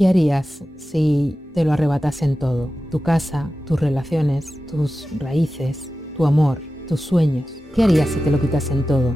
¿Qué harías si te lo arrebatasen todo? Tu casa, tus relaciones, tus raíces, tu amor, tus sueños. ¿Qué harías si te lo quitasen todo?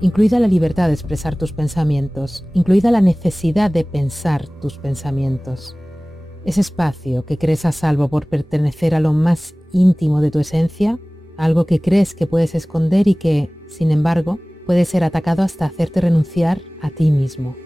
Incluida la libertad de expresar tus pensamientos, incluida la necesidad de pensar tus pensamientos. Ese espacio que crees a salvo por pertenecer a lo más íntimo de tu esencia, algo que crees que puedes esconder y que, sin embargo, puede ser atacado hasta hacerte renunciar a ti mismo.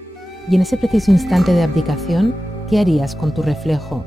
Y en ese preciso instante de abdicación, ¿qué harías con tu reflejo?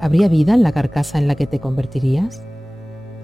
¿Habría vida en la carcasa en la que te convertirías?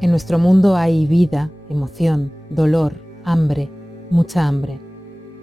En nuestro mundo hay vida, emoción, dolor, hambre, mucha hambre,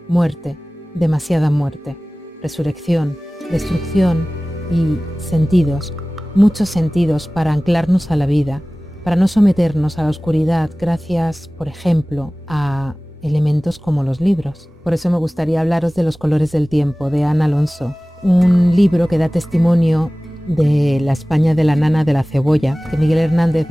muerte, demasiada muerte, resurrección, destrucción y sentidos, muchos sentidos para anclarnos a la vida, para no someternos a la oscuridad gracias, por ejemplo, a elementos como los libros. Por eso me gustaría hablaros de Los colores del tiempo de Ana Alonso, un libro que da testimonio de la España de la nana de la cebolla, que Miguel Hernández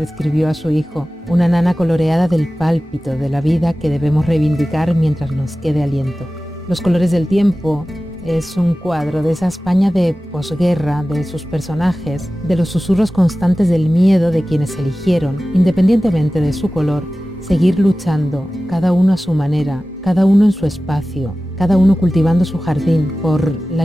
escribió a su hijo, una nana coloreada del pálpito de la vida que debemos reivindicar mientras nos quede aliento. Los colores del tiempo es un cuadro de esa España de posguerra, de sus personajes, de los susurros constantes del miedo de quienes eligieron, independientemente de su color, seguir luchando, cada uno a su manera, cada uno en su espacio, cada uno cultivando su jardín por la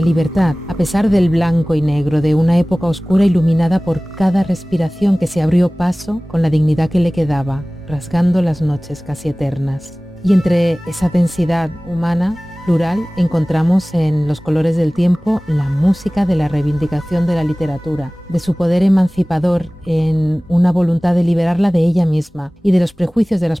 libertad, a pesar del blanco y negro de una época oscura iluminada por cada respiración que se abrió paso con la dignidad que le quedaba, rasgando las noches casi eternas. Y entre esa densidad humana plural encontramos en Los colores del tiempo la música de la reivindicación de la literatura, de su poder emancipador en una voluntad de liberarla de ella misma y de los prejuicios de las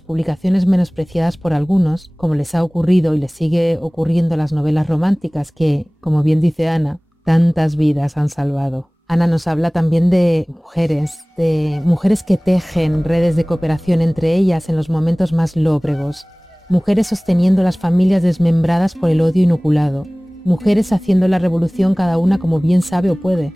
publicaciones menospreciadas por algunos, como les ha ocurrido y les sigue ocurriendo a las novelas románticas que, como bien dice Ana, tantas vidas han salvado. Ana nos habla también de mujeres, de mujeres que tejen redes de cooperación entre ellas en los momentos más lóbregos, mujeres sosteniendo las familias desmembradas por el odio inoculado, mujeres haciendo la revolución cada una como bien sabe o puede,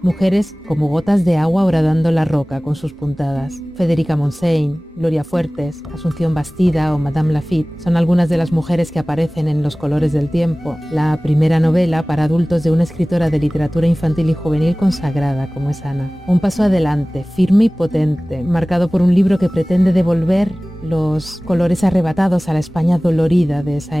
mujeres como gotas de agua horadando la roca con sus puntadas. Federica Montseny, Gloria Fuertes, Asunción Bastida o Madame Lafitte son algunas de las mujeres que aparecen en Los colores del tiempo, la primera novela para adultos de una escritora de literatura infantil y juvenil consagrada como es Ana. Un paso adelante, firme y potente, marcado por un libro que pretende devolver los colores arrebatados a la España dolorida de esa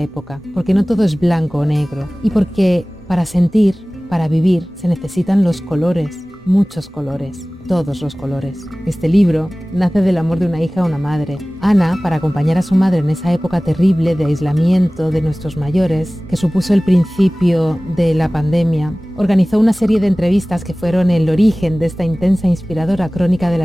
época, porque no todo es blanco o negro, y porque para sentir para vivir se necesitan los colores, muchos colores, todos los colores. Este libro nace del amor de una hija a una madre. Ana, para acompañar a su madre en esa época terrible de aislamiento de nuestros mayores, que supuso el principio de la pandemia, organizó una serie de entrevistas que fueron el origen de esta intensa e inspiradora crónica de la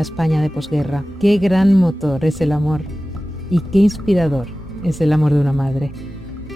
España de posguerra. Qué gran motor es el amor y qué inspirador es el amor de una madre.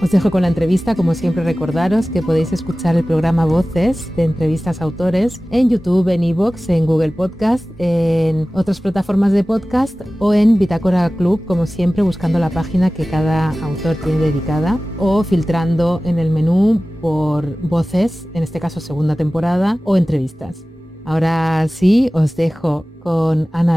Os dejo con la entrevista, como siempre recordaros que podéis escuchar el programa Voces de entrevistas a autores en YouTube, en Evox, en Google Podcast, en otras plataformas de podcast o en Bitácora Club, como siempre buscando la página que cada autor tiene dedicada o filtrando en el menú por voces, en este caso segunda temporada, o entrevistas. Ahora sí, os dejo con Ana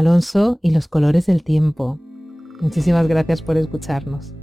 Alonso y los colores del tiempo. Muchísimas gracias por escucharnos.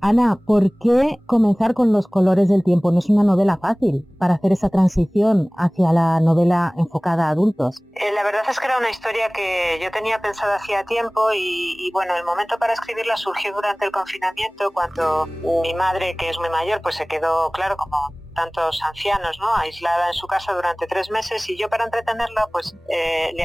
Ana, ¿por qué comenzar con los colores del tiempo? No es una novela fácil para hacer esa transición hacia la novela enfocada a adultos. Eh, la verdad es que era una historia que yo tenía pensada hacía tiempo y, bueno, el momento para escribirla surgió durante el confinamiento cuando mi madre, que es muy mayor, pues se quedó, claro, como tantos ancianos, ¿no? Aislada en su casa durante tres meses y yo para entretenerla pues eh, le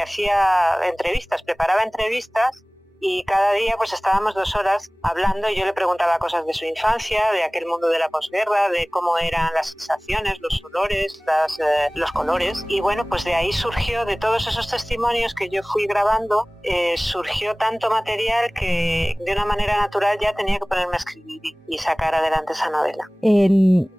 hacía entrevistas, preparaba entrevistas y cada día pues estábamos dos horas hablando y yo le preguntaba cosas de su infancia, de aquel mundo de la posguerra, de cómo eran las sensaciones, los olores, eh, los colores. Y bueno, pues de ahí surgió, de todos esos testimonios que yo fui grabando, eh, surgió tanto material que de una manera natural ya tenía que ponerme a escribir y, sacar adelante esa novela. En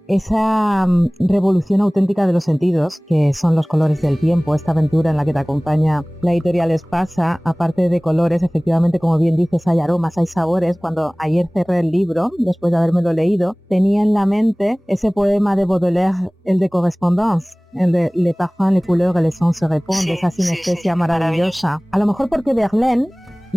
esa mm, revolución auténtica de los sentidos, que son los colores del tiempo, esta aventura en la que te acompaña la editorial Espasa, aparte de colores, efectivamente, como bien dices, hay aromas, hay sabores. Cuando ayer cerré el libro, después de habérmelo leído, tenía en la mente ese poema de Baudelaire, el de Correspondance, el de Le parfum, les couleurs les sons se répondent, esa sinestesia maravillosa. A lo mejor porque Verlaine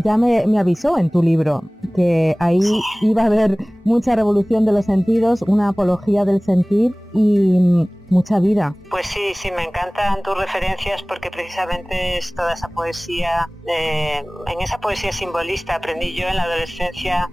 ya me, me avisó en tu libro que ahí iba a haber mucha revolución de los sentidos, una apología del sentir y mucha vida. Pues sí, sí, me encantan tus referencias porque precisamente es toda esa poesía, eh, en esa poesía simbolista aprendí yo en la adolescencia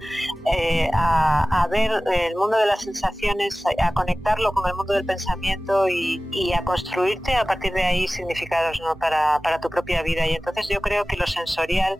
eh, a, ver el mundo de las sensaciones, a, conectarlo con el mundo del pensamiento y, a construirte a partir de ahí significados ¿no? para, para tu propia vida. Y entonces yo creo que lo sensorial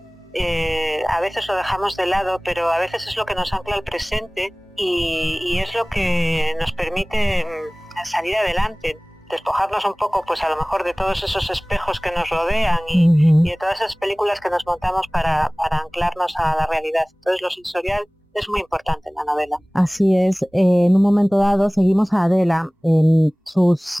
eh, a veces lo dejamos de lado, pero a veces es lo que nos ancla al presente y, es lo que nos permite mm, salir adelante despojarnos un poco, pues a lo mejor de todos esos espejos que nos rodean y, de todas esas películas que nos montamos para, para, anclarnos a la realidad. Entonces lo sensorial es muy importante en la novela. Así es. Eh, en un momento dado seguimos a Adela en sus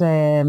em,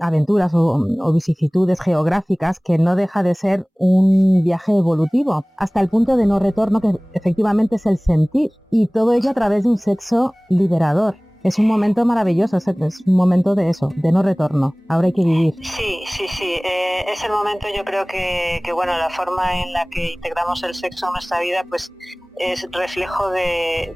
aventuras o, vicisitudes geográficas, que no deja de ser un viaje evolutivo, hasta el punto de no retorno, que efectivamente es el sentir. Y todo ello a través de un sexo liberador. Es un momento maravilloso, es, un momento de eso, de no retorno. Ahora hay que vivir. Sí, sí, sí. Eh, es el momento, yo creo que, que, bueno, la forma en la que integramos el sexo en nuestra vida, pues es reflejo de,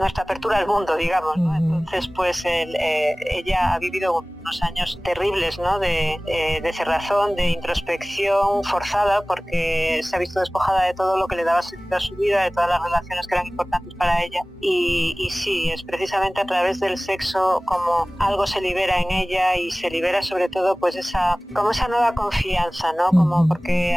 nuestra apertura al mundo, digamos. Entonces, pues eh, ella ha vivido unos años terribles ¿no? de, eh, de, cerrazón, de introspección forzada, porque se ha visto despojada de todo lo que le daba sentido a su vida, de todas las relaciones que eran importantes para ella. Y, y sí, es precisamente a través del sexo como algo se libera en ella y se libera sobre todo pues esa, como esa nueva confianza, ¿no? Como porque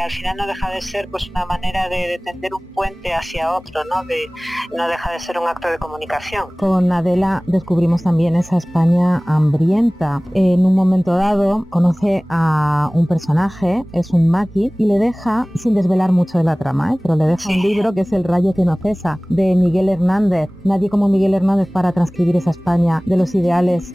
al final no deja de ser pues una manera de, de tender un puente hacia otro, ¿no? De, no deja de ser un acto de comunicación. Con Adela descubrimos también esa España hambrienta. En un momento dado conoce a un personaje, es un maqui, y le deja, sin desvelar mucho de la trama, ¿eh? pero le deja un libro que es El rayo que no cesa, de Miguel Hernández. Nadie como Miguel Hernández para transcribir esa España de los ideales,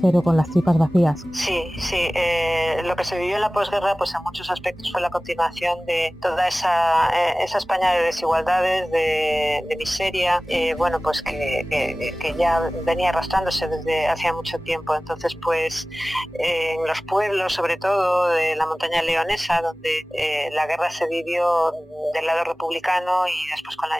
pero con las tripas vacías. Sí, sí. Eh, lo que se vivió en la posguerra, pues en muchos aspectos fue la continuación de toda esa, eh, esa España de desigualdades, de de, miseria, eh, bueno, pues que, ya venía arrastrándose desde hacía mucho tiempo. Entonces, pues en los pueblos, sobre todo de la montaña leonesa, donde eh, la guerra se vivió del lado republicano y después con la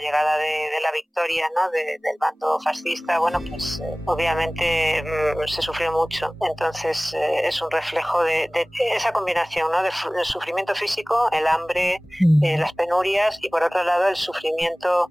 llegada de, la victoria ¿no? del bando fascista, bueno, pues eh, obviamente mm, se sufrió mucho. Entonces es un reflejo de, esa combinación ¿no? del sufrimiento físico, el hambre, mm. las penurias y por otro lado el sufrimiento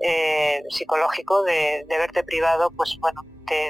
eh, psicológico de, verte privado, pues bueno,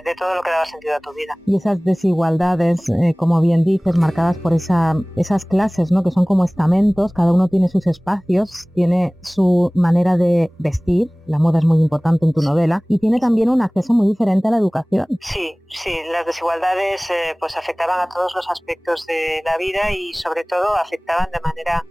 de, todo lo que daba sentido a tu vida. Y esas desigualdades, eh, como bien dices, marcadas por esa, esas clases, ¿no? que son como estamentos, cada uno tiene sus espacios, tiene su manera de vestir, la moda es muy importante en tu novela, y tiene también un acceso muy diferente a la educación. Sí, sí, las desigualdades eh, pues afectaban a todos los aspectos de la vida y sobre todo afectaban de manera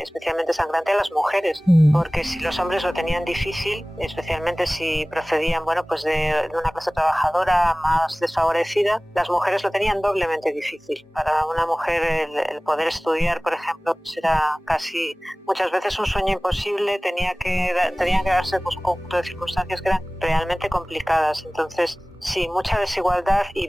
especialmente sangrante a las mujeres, mm. porque si los hombres lo tenían difícil, especialmente si procedían bueno, pues de, una clase trabajadora más desfavorecida, las mujeres lo tenían doblemente difícil. Para una mujer el, poder estudiar, por ejemplo, pues era casi muchas veces un sueño imposible, tenía que, tenían que darse pues, un conjunto de circunstancias que eran realmente complicadas. Entonces, Sí, mucha desigualdad y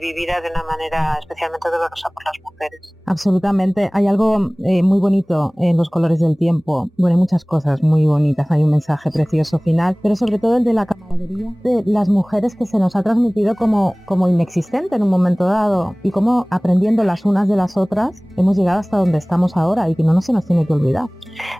vivida de una manera especialmente dolorosa por las mujeres. Absolutamente. Hay algo eh, muy bonito en los colores del tiempo. Bueno, hay muchas cosas muy bonitas. Hay un mensaje precioso final, pero sobre todo el de la camaradería de las mujeres que se nos ha transmitido como, como inexistente en un momento dado y como aprendiendo las unas de las otras hemos llegado hasta donde estamos ahora y que no, no se nos tiene que olvidar.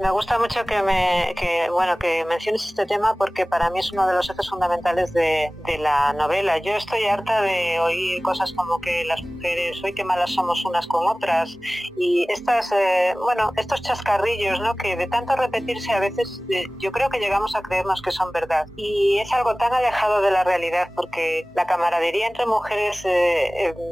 Me gusta mucho que, me, que, bueno, que menciones este tema porque para mí es uno de los ejes fundamentales de, de la novela. Yo estoy harta de oír cosas como que las mujeres, hoy qué malas somos unas con otras y estas, eh, bueno, estos chascarrillos, ¿no? Que de tanto repetirse a veces eh, yo creo que llegamos a creernos que son verdad y es algo tan alejado de la realidad porque la camaradería entre mujeres, eh,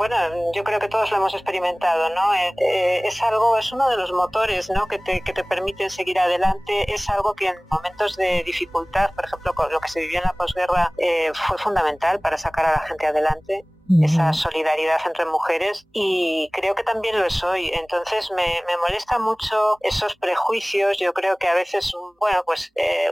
bueno, yo creo que todos lo hemos experimentado, ¿no? es algo, es uno de los motores, ¿no? Que te, que te permiten seguir adelante, es algo que en momentos de dificultad, por ejemplo, con lo que se vivió en la posguerra, fue fundamental para sacar a la gente adelante, esa solidaridad entre mujeres y creo que también lo es hoy. Entonces me, molesta mucho esos prejuicios, yo creo que a veces, bueno, pues eh,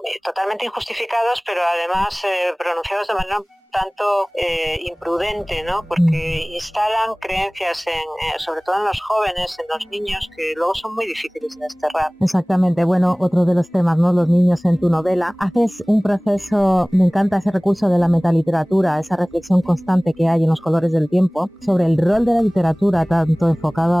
totalmente injustificados, pero además eh, pronunciados de manera tanto eh, imprudente, ¿no? Porque instalan creencias en, eh, sobre todo en los jóvenes, en los niños, que luego son muy difíciles de desterrar. Exactamente, bueno, otro de los temas, ¿no? Los niños en tu novela. Haces un proceso, me encanta ese recurso de la metaliteratura, esa reflexión constante que hay en los colores del tiempo sobre el rol de la literatura, tanto enfocado a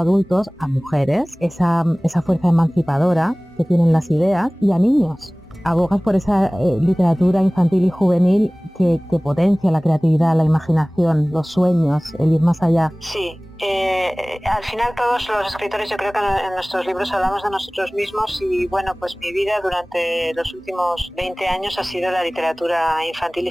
adultos, a mujeres, esa, esa fuerza emancipadora que tienen las ideas, y a niños abogas por esa eh, literatura infantil y juvenil que, que, potencia la creatividad, la imaginación, los sueños, el ir más allá. Sí, eh, al final todos los escritores yo creo que en, nuestros libros hablamos de nosotros mismos y bueno, pues mi vida durante los últimos 20 años ha sido la literatura infantil y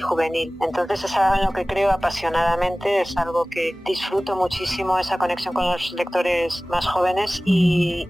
juvenil. Entonces es algo en lo que creo apasionadamente, es algo que disfruto muchísimo, esa conexión con los lectores más jóvenes y,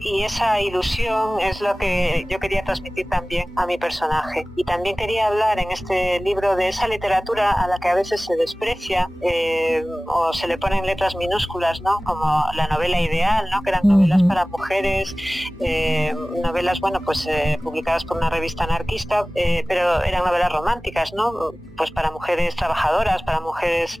esa ilusión es lo que yo quería transmitir también a mi personaje. Y también quería hablar en este libro de esa literatura a la que a veces se desprecia eh, o se le ponen letras minúsculas como la novela ideal, ¿no? Que eran novelas para mujeres, eh, novelas, bueno, pues eh, publicadas por una revista anarquista, eh, pero eran novelas románticas, ¿no? Pues para mujeres trabajadoras, para mujeres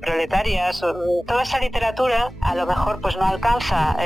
proletarias. Toda esa literatura a lo mejor pues no alcanza,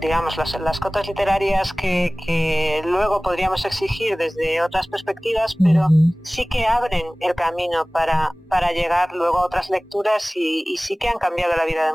digamos, las, cotas literarias que, luego podríamos exigir desde otras perspectivas, pero sí que abren el camino para, para llegar luego a otras lecturas y, y sí que han cambiado la vida de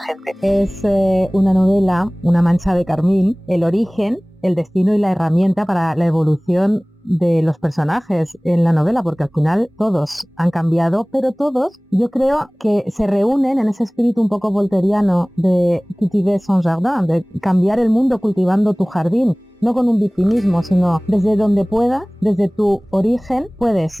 Es eh, una novela, Una mancha de carmín, el origen, el destino y la herramienta para la evolución de los personajes en la novela, porque al final todos han cambiado, pero todos yo creo que se reúnen en ese espíritu un poco volteriano de cultiver son jardin, de cambiar el mundo cultivando tu jardín no con un victimismo, sino desde donde puedas, desde tu origen, puedes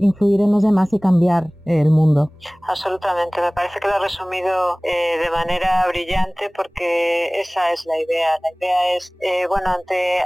influir en los demás y cambiar el mundo. Absolutamente, me parece que lo ha resumido eh, de manera brillante porque esa es la idea. La idea es, eh, bueno, ante,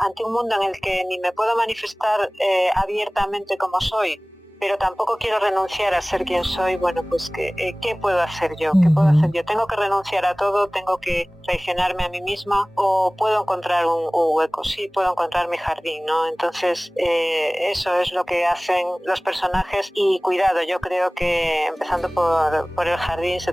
ante un mundo en el que ni me puedo manifestar eh, abiertamente como soy, pero tampoco quiero renunciar a ser quien soy, bueno, pues ¿qué, eh, ¿qué puedo hacer yo? ¿Qué puedo hacer yo? ¿Tengo que renunciar a todo? ¿Tengo que traicionarme a mí misma? ¿O puedo encontrar un, hueco? Sí, puedo encontrar mi jardín, ¿no? Entonces, eh, eso es lo que hacen los personajes y cuidado, yo creo que empezando por, el jardín se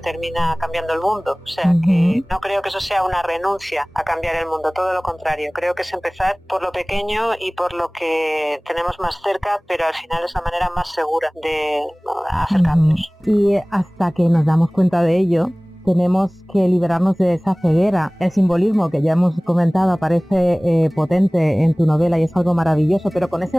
termina cambiando el mundo. O sea, que no creo que eso sea una renuncia a cambiar el mundo, todo lo contrario. Creo que es empezar por lo pequeño y por lo que tenemos más cerca, pero al final es la manera más segura de acercarnos. Y hasta que nos damos cuenta de ello, tenemos que liberarnos de esa ceguera. El simbolismo que ya hemos comentado aparece eh, potente en tu novela y es algo maravilloso, pero con ese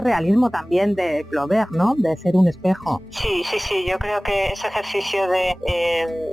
realismo también de Flaubert, ¿no? De ser un espejo. Sí, sí, sí. Yo creo que ese ejercicio de, eh,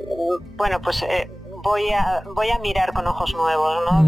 bueno, pues eh, voy a, voy a mirar con ojos nuevos, ¿no?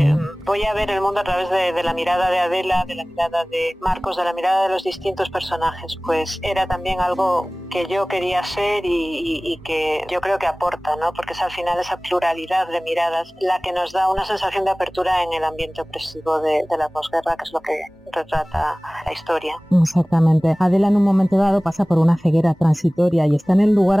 voy a ver el mundo a través de, la mirada de Adela, de la mirada de Marcos, de la mirada de los distintos personajes. Pues era también algo que yo quería ser y, que yo creo que aporta, ¿no? Porque es al final esa pluralidad de miradas la que nos da una sensación de apertura en el ambiente opresivo de, la posguerra, que es lo que retrata la historia. Exactamente. Adela en un momento dado pasa por una ceguera transitoria y está en el lugar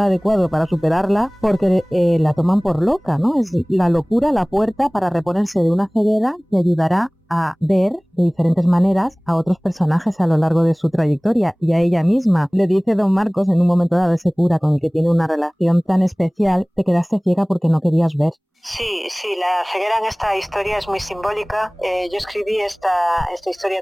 adecuado para superarla porque eh, la toman por loca, ¿no? Es la locura la puerta para reponerse de una ceguera que ayudará a ver de diferentes maneras a otros personajes a lo largo de su trayectoria y a ella misma. Le dice don Marcos en un momento dado ese cura con el que tiene una relación tan especial, te quedaste ciega porque no querías ver. Sí, sí, la ceguera en esta historia es muy simbólica. Eh, yo escribí esta, esta historia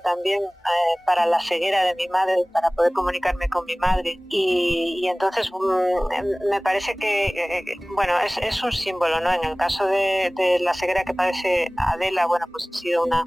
también eh, para la ceguera de mi madre, para poder comunicarme con mi madre. Y, entonces mm, me parece que, eh, bueno, es, un símbolo, ¿no? En el caso de, de la ceguera que padece Adela, bueno, pues ha sido una,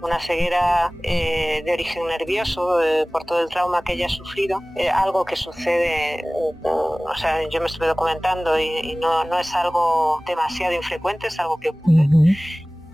una ceguera eh, de origen nervioso eh, por todo el trauma que ella ha sufrido, eh, algo que sucede, o sea, yo me estuve documentando y, no, no, es algo demasiado infrecuente, es algo que ocurre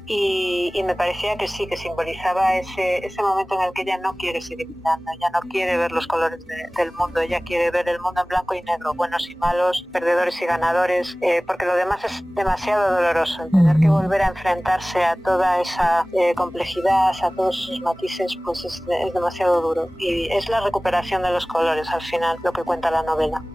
y, me parecía que sí, que simbolizaba ese, ese momento en el que ella no quiere seguir gritando, ella no quiere ver los colores del mundo, ella quiere ver el mundo en blanco y negro, buenos y malos, perdedores y ganadores, eh, porque lo demás es demasiado doloroso, tener que volver a enfrentarse a toda esa eh, complejidad, a todos sus matices, pues es, es, demasiado duro. Y es la recuperación de los colores al final lo que cuenta la novela.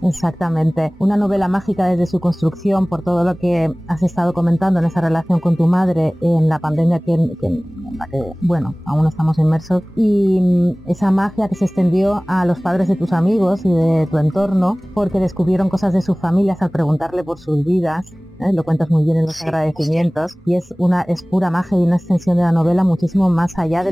Exactamente, una novela mágica desde su construcción, por todo lo que has estado comentando en esa relación con tu madre. Eh, en la pandemia que, en la que, bueno, aún estamos inmersos, y mm, esa magia que se extendió a los padres de tus amigos y de tu entorno, porque descubrieron cosas de sus familias al preguntarle por sus vidas, ¿eh? lo cuentas muy bien en los agradecimientos, y es una es pura magia y una extensión de la novela muchísimo más allá de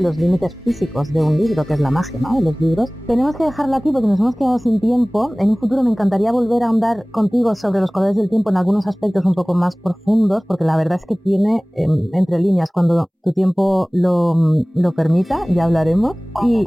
los límites físicos de un libro, que es la magia, ¿no? De los libros. Tenemos que dejarla aquí porque nos hemos quedado sin tiempo. En un futuro me encantaría volver a ahondar contigo sobre los colores del tiempo en algunos aspectos un poco más profundos, porque la verdad es que tiene em, entre líneas, cuando tu tiempo lo, lo permita, ya hablaremos. y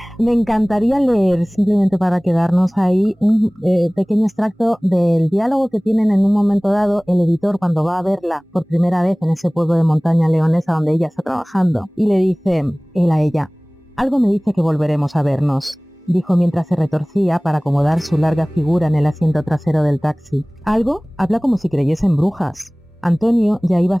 Me encantaría leer, simplemente para quedarnos ahí, un eh, pequeño extracto del diálogo que tienen en un momento dado el editor cuando va a verla por primera vez en ese pueblo de montaña leonesa donde ella está trabajando. Y le dice él a ella, algo me dice que volveremos a vernos dijo mientras se retorcía para acomodar su larga figura en el asiento trasero del taxi. Algo habla como si creyese en brujas. Antonio ya iba a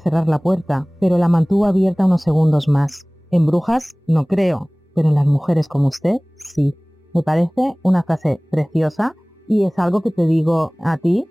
cerrar la puerta, pero la mantuvo abierta unos segundos más. En brujas no creo, pero en las mujeres como usted sí. Me parece una frase preciosa y es algo que te digo a ti.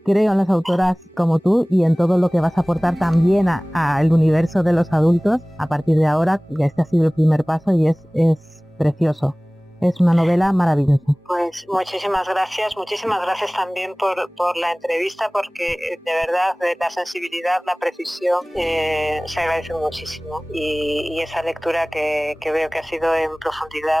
Creo en las autoras como tú y en todo lo que vas a aportar también al universo de los adultos. A partir de ahora, ya este ha sido el primer paso y es, es precioso. Es una novela maravillosa. Pues muchísimas gracias, muchísimas gracias también por, la entrevista porque eh, de verdad la sensibilidad, la precisión eh, se agradece muchísimo y, esa lectura que, que, veo que ha sido en profundidad,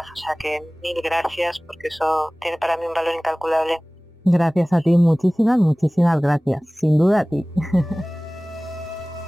o sea que mil gracias porque eso tiene para mí un valor incalculable. Gracias a ti, muchísimas, muchísimas gracias, sin duda a ti.